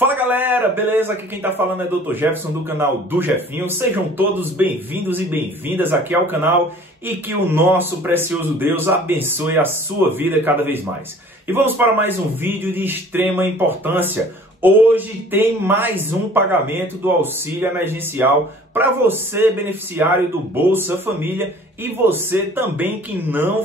Fala galera, beleza? Aqui quem tá falando é Dr. Jefferson do canal do Jefinho. Sejam todos bem-vindos e bem-vindas aqui ao canal e que o nosso precioso Deus abençoe a sua vida cada vez mais. E vamos para mais um vídeo de extrema importância. Hoje tem mais um pagamento do auxílio emergencial para você, beneficiário do Bolsa Família, e você também que não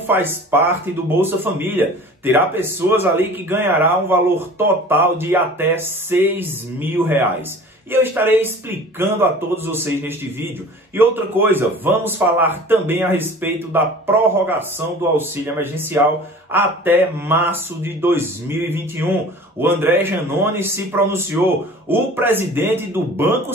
faz parte do Bolsa Família. Terá pessoas ali que ganhará um valor total de até 6 mil reais. E eu estarei explicando a todos vocês neste vídeo. E outra coisa, vamos falar também a respeito da prorrogação do auxílio emergencial até março de 2021. O André Janone se pronunciou, o presidente do Banco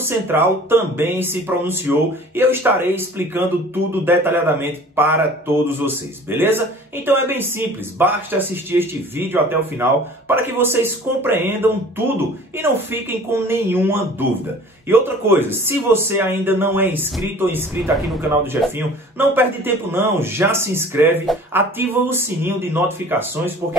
Central também se pronunciou e eu estarei explicando tudo detalhadamente para todos vocês, beleza? Então é bem simples, basta assistir este vídeo até o final para que vocês compreendam tudo e não fiquem com nenhuma dúvida. E outra coisa, se você ainda não é inscrito ou inscrita aqui no canal do Jefinho, não perde tempo não, já se inscreve, ativa o sininho de notificações, porque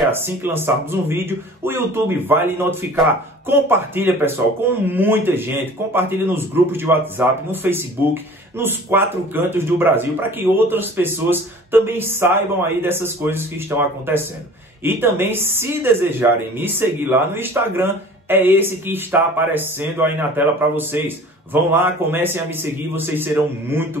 assim que lançarmos um vídeo, o YouTube vai lhe notificar. Compartilha, pessoal, com muita gente, compartilha nos grupos de WhatsApp, no Facebook, nos quatro cantos do Brasil, para que outras pessoas também saibam aí dessas coisas que estão acontecendo. E também, se desejarem me seguir lá no Instagram, é esse que está aparecendo aí na tela para vocês. Vão lá, comecem a me seguir, vocês serão muito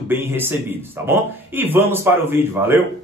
bem recebidos, tá bom? E vamos para o vídeo, valeu?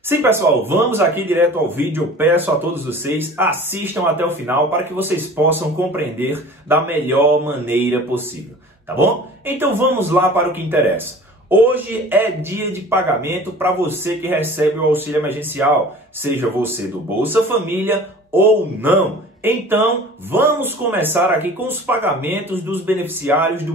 Sim, pessoal, vamos aqui direto ao vídeo. Eu peço a todos vocês assistam até o final para que vocês possam compreender da melhor maneira possível, tá bom? Então vamos lá para o que interessa. Hoje é dia de pagamento para você que recebe o auxílio emergencial, seja você do Bolsa Família ou não. Então, vamos começar aqui com os pagamentos dos beneficiários do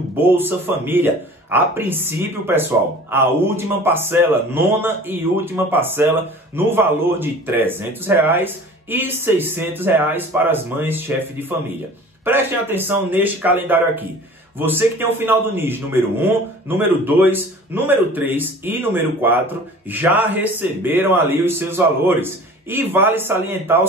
Bolsa Família. A princípio, pessoal, a última parcela, nona e última parcela, no valor de 300 reais e 600 reais para as mães chefe de família. Prestem atenção neste calendário aqui. Você que tem o final do NIS número 1, número 2, número 3 e número 4 já receberam ali os seus valores. E vale salientar o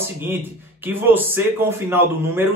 seguinte, que você com o final do número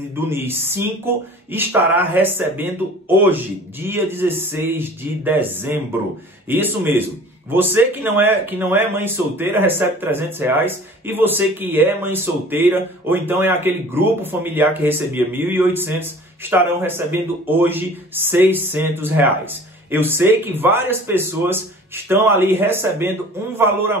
do NIS 5 estará recebendo hoje, dia 16 de dezembro. Isso mesmo. Você que não é que não é mãe solteira recebe 300 reais e você que é mãe solteira ou então é aquele grupo familiar que recebia 1.800 estarão recebendo hoje 600 reais. Eu sei que várias pessoas estão ali recebendo um valor a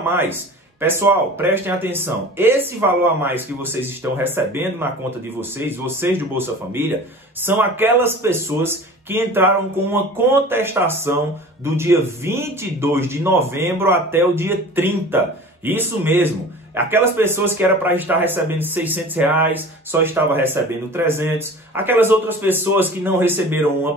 mais. Pessoal, prestem atenção. Esse valor a mais que vocês estão recebendo na conta de vocês, vocês do Bolsa Família, são aquelas pessoas que entraram com uma contestação do dia 22 de novembro até o dia 30. Isso mesmo. Aquelas pessoas que era para estar recebendo 600 reais, só estava recebendo 300. Aquelas outras pessoas que não receberam uma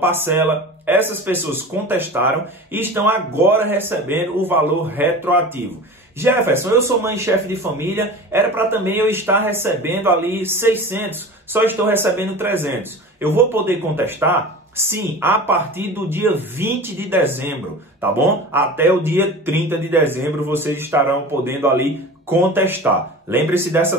parcela, essas pessoas contestaram e estão agora recebendo o valor retroativo. Jefferson, eu sou mãe chefe de família, era para também eu estar recebendo ali 600, só estou recebendo 300. Eu vou poder contestar? Sim, a partir do dia 20 de dezembro, tá bom? Até o dia 30 de dezembro vocês estarão podendo ali contestar. Lembre-se dessa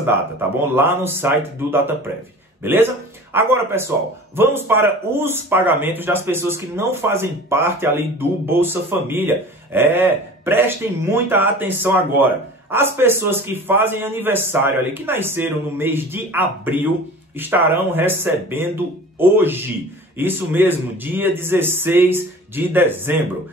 data, tá bom? Lá no site do DataPrev, beleza? Agora, pessoal, vamos para os pagamentos das pessoas que não fazem parte ali do Bolsa Família. É, prestem muita atenção agora. As pessoas que fazem aniversário ali, que nasceram no mês de abril, estarão recebendo hoje. Isso mesmo, dia 16 de dezembro.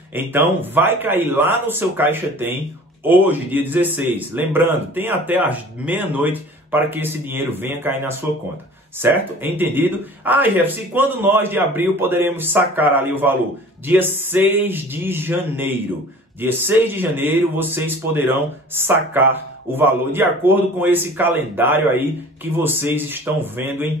Então, vai cair lá no seu Caixa Tem hoje, dia 16. Lembrando, tem até as meia-noite para que esse dinheiro venha cair na sua conta. Certo? Entendido? Ah, Jefferson, e quando nós de abril poderemos sacar ali o valor? Dia 6 de janeiro. Dia 6 de janeiro vocês poderão sacar o valor de acordo com esse calendário aí que vocês estão vendo em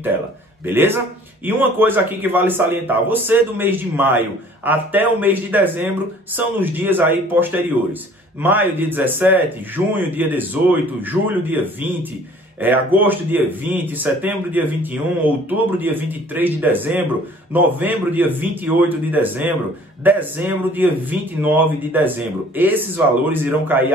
tela. Beleza? E uma coisa aqui que vale salientar: você do mês de maio até o mês de dezembro são nos dias aí posteriores maio, dia 17, junho, dia 18, julho, dia 20. é, agosto, dia 20, setembro, dia 21, outubro, dia 23 de dezembro, novembro, dia 28 de dezembro, dezembro, dia 29 de dezembro. Esses valores irão cair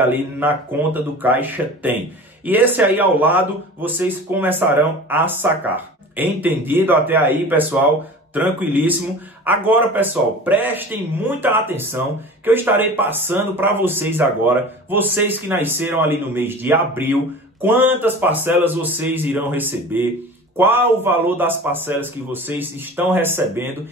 ali na conta do Caixa Tem. E esse aí ao lado vocês começarão a sacar. Entendido até aí, pessoal? Tranquilíssimo. Agora, pessoal, prestem muita atenção que eu estarei passando para vocês agora, vocês que nasceram ali no mês de abril, quantas parcelas vocês irão receber, qual o valor das parcelas que vocês estão recebendo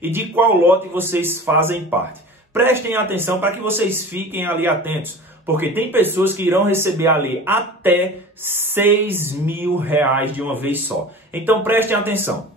e de qual lote vocês fazem parte. Prestem atenção para que vocês fiquem ali atentos, porque tem pessoas que irão receber ali até 6 mil reais de uma vez só. Então prestem atenção.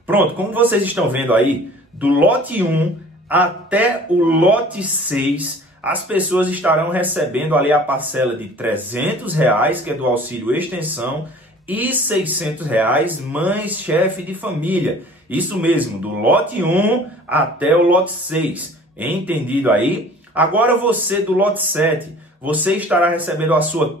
Pronto, como vocês estão vendo aí, do lote 1 até o lote 6, as pessoas estarão recebendo ali a parcela de 300 reais, que é do auxílio extensão, e 600 reais mães chefe de família. Isso mesmo, do lote 1 até o lote 6. Entendido aí? Agora você do lote 7, você estará recebendo a sua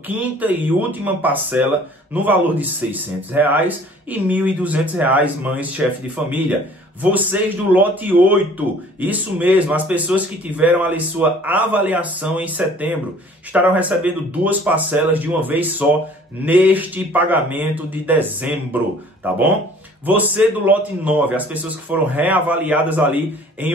quinta e última parcela no valor de 600 reais e R$ 1.200 mães chefe de família. Vocês do lote 8, isso mesmo, as pessoas que tiveram ali sua avaliação em setembro, estarão recebendo duas parcelas de uma vez só neste pagamento de dezembro, tá bom? Você do lote 9, as pessoas que foram reavaliadas ali em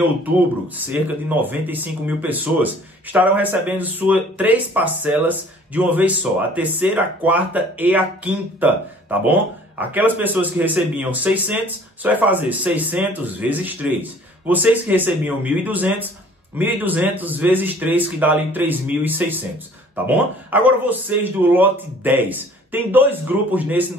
outubro, cerca de 95 mil pessoas, estarão recebendo suas três parcelas de uma vez só, a terceira, a quarta e a quinta, tá bom? Aquelas pessoas que recebiam 600, só vai fazer 600 vezes 3. Vocês que recebiam 1.200, 1.200 vezes 3, que dá ali 3.600, tá bom? Agora vocês do lote 10, tem dois grupos nesse,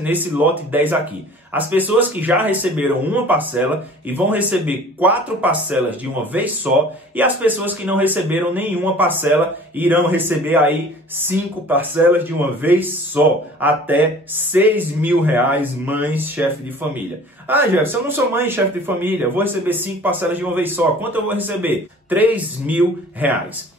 nesse lote 10 aqui. As pessoas que já receberam uma parcela e vão receber quatro parcelas de uma vez só, e as pessoas que não receberam nenhuma parcela irão receber aí cinco parcelas de uma vez só, até seis mil reais, mães, chefe de família. Ah, Jefferson, eu não sou mãe, chefe de família, vou receber cinco parcelas de uma vez só. Quanto eu vou receber? Três mil reais.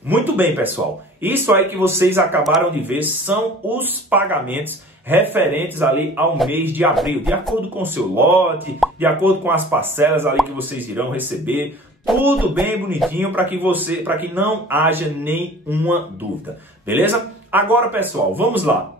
Muito bem, pessoal. Isso aí que vocês acabaram de ver são os pagamentos referentes ali ao mês de abril, de acordo com o seu lote, de acordo com as parcelas ali que vocês irão receber, tudo bem bonitinho para que você, para que não haja nenhuma dúvida. Beleza? Agora, pessoal, vamos lá.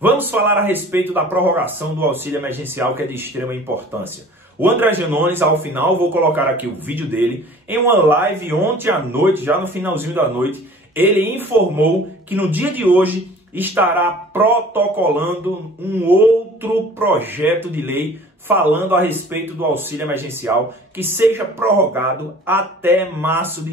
Vamos falar a respeito da prorrogação do auxílio emergencial que é de extrema importância. O André Genones, ao final, vou colocar aqui o vídeo dele, em uma live ontem à noite, já no finalzinho da noite, ele informou que no dia de hoje estará protocolando um outro projeto de lei falando a respeito do auxílio emergencial que seja prorrogado até março de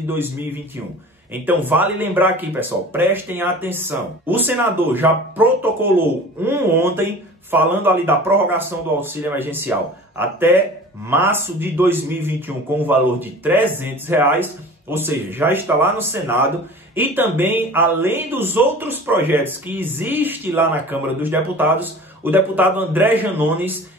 2021. Então vale lembrar aqui, pessoal, prestem atenção. O senador já protocolou um ontem falando ali da prorrogação do auxílio emergencial até março de 2021 com o valor de 300 reais, ou seja, já está lá no Senado e também, além dos outros projetos que existem lá na Câmara dos Deputados, o deputado André Janones,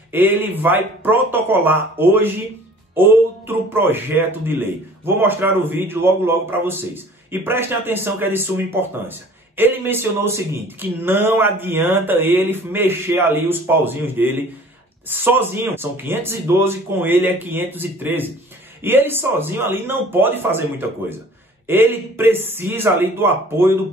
ele vai protocolar hoje outro projeto de lei. Vou mostrar o vídeo logo logo para vocês. E prestem atenção que é de suma importância. Ele mencionou o seguinte, que não adianta ele mexer ali os pauzinhos dele sozinho. São 512, com ele é 513. E ele sozinho ali não pode fazer muita coisa ele precisa ali do apoio do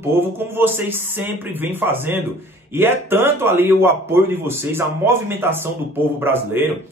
povo, como vocês sempre vêm fazendo. E é tanto ali o apoio de vocês, a movimentação do povo brasileiro,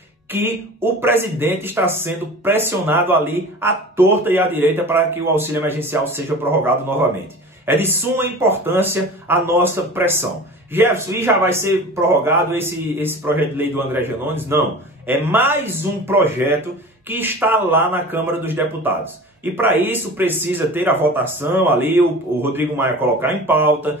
que o presidente está sendo pressionado ali à torta e à direita para que o auxílio emergencial seja prorrogado novamente. É de suma importância a nossa pressão. Jefferson, e já vai ser prorrogado esse, esse projeto de lei do André Genones? Não. É mais um projeto que está lá na Câmara dos Deputados. E para isso precisa ter a votação ali, o, o Rodrigo Maia colocar em pauta,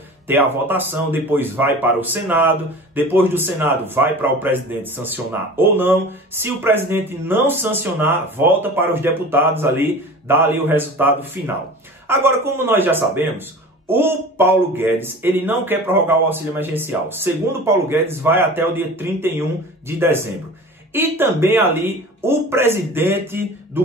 ter a votação, depois vai para o Senado, depois do Senado vai para o presidente sancionar ou não. Se o presidente não sancionar, volta para os deputados ali, dá ali o resultado final. Agora, como nós já sabemos, o Paulo Guedes, ele não quer prorrogar o auxílio emergencial. Segundo Paulo Guedes, vai até o dia 31 de dezembro. E também ali o presidente do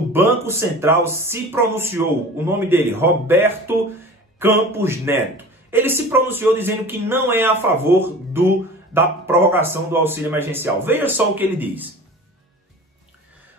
Banco Central se pronunciou, o nome dele, Roberto Campos Neto. ele se pronunciou dizendo que não é a favor do, da prorrogação do auxílio emergencial. Veja só o que ele diz.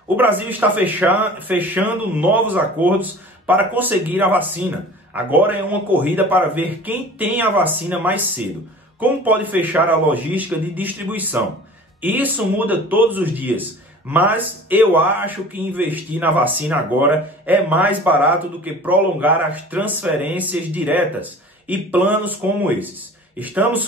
O Brasil está fechando, fechando novos acordos para conseguir a vacina. Agora é uma corrida para ver quem tem a vacina mais cedo. Como pode fechar a logística de distribuição? Isso muda todos os dias, mas eu acho que investir na vacina agora é mais barato do que prolongar as transferências diretas e planos como esses. Estamos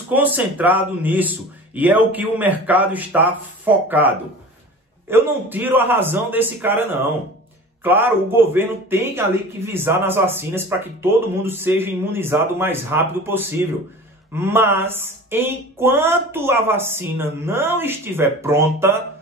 concentrados nisso e é o que o mercado está focado. Eu não tiro a razão desse cara, não. Claro, o governo tem ali que visar nas vacinas para que todo mundo seja imunizado o mais rápido possível. Mas enquanto a vacina não estiver pronta,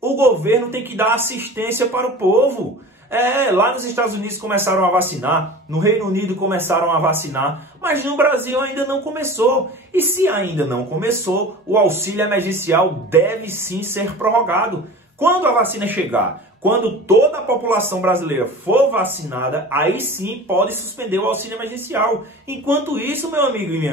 o governo tem que dar assistência para o povo. É, lá nos Estados Unidos começaram a vacinar, no Reino Unido começaram a vacinar, mas no Brasil ainda não começou. E se ainda não começou, o auxílio emergencial deve sim ser prorrogado. Quando a vacina chegar, quando toda a população brasileira for vacinada, aí sim pode suspender o auxílio emergencial. Enquanto isso, meu amigo e minha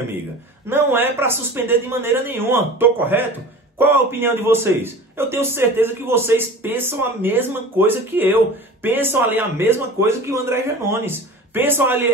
amiga, não é para suspender de maneira nenhuma. Tô correto? Qual a opinião de vocês? Eu tenho certeza que vocês pensam a mesma coisa que eu. Pensam ali a mesma coisa que o André Janones. Pensam ali,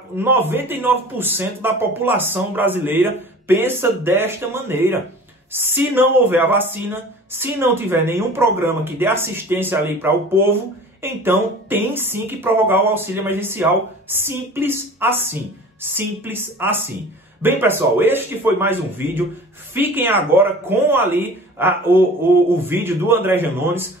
99% é, da população brasileira pensa desta maneira. Se não houver a vacina, se não tiver nenhum programa que dê assistência ali para o povo, então tem sim que prorrogar o auxílio emergencial. Simples assim. Simples assim. Bem, pessoal, este foi mais um vídeo. Fiquem agora com ali a, o, o, o vídeo do André Janones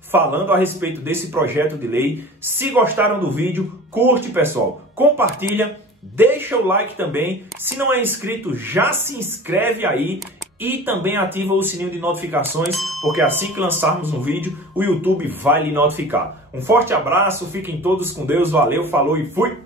falando a respeito desse projeto de lei. Se gostaram do vídeo, curte, pessoal. Compartilha, deixa o like também. Se não é inscrito, já se inscreve aí e também ativa o sininho de notificações, porque assim que lançarmos um vídeo, o YouTube vai lhe notificar. Um forte abraço, fiquem todos com Deus, valeu, falou e fui!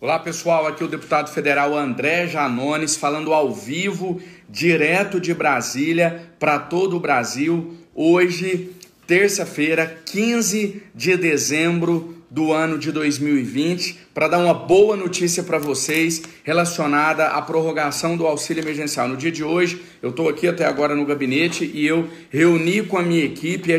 Olá pessoal, aqui é o deputado federal André Janones falando ao vivo, direto de Brasília para todo o Brasil. Hoje, terça-feira, 15 de dezembro do ano de 2020 para dar uma boa notícia para vocês relacionada à prorrogação do auxílio emergencial. No dia de hoje, eu estou aqui até agora no gabinete e eu reuni com a minha equipe e a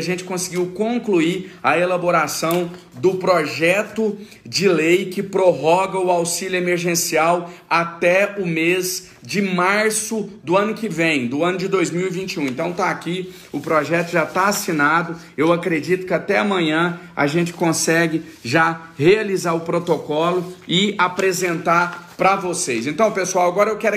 gente conseguiu concluir a elaboração do projeto de lei que prorroga o auxílio emergencial até o mês de março do ano que vem, do ano de 2021. Então tá aqui, o projeto já está assinado. Eu acredito que até amanhã a gente consegue já realizar o protocolo e apresentar para vocês. Então, pessoal, agora eu quero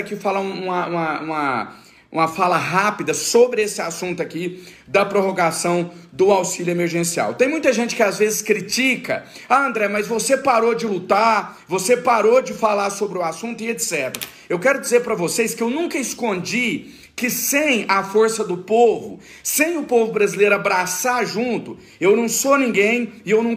aqui falar uma, uma, uma uma fala rápida sobre esse assunto aqui da prorrogação do auxílio emergencial. Tem muita gente que às vezes critica, ah, André, mas você parou de lutar, você parou de falar sobre o assunto e etc. Eu quero dizer para vocês que eu nunca escondi que sem a força do povo, sem o povo brasileiro abraçar junto, eu não sou ninguém e eu não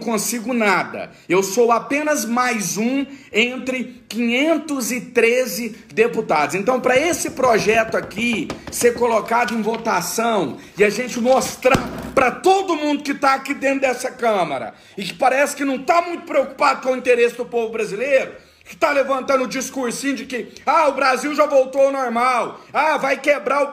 consigo nada. Eu sou apenas mais um entre 513 deputados. Então, para esse projeto aqui ser colocado em votação e a gente mostrar para todo mundo que está aqui dentro dessa Câmara e que parece que não está muito preocupado com o interesse do povo brasileiro, está levantando o discursinho de que ah, o Brasil já voltou ao normal, ah, vai quebrar o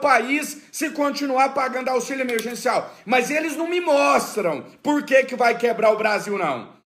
país se continuar pagando auxílio emergencial. Mas eles não me mostram por que, que vai quebrar o Brasil, não.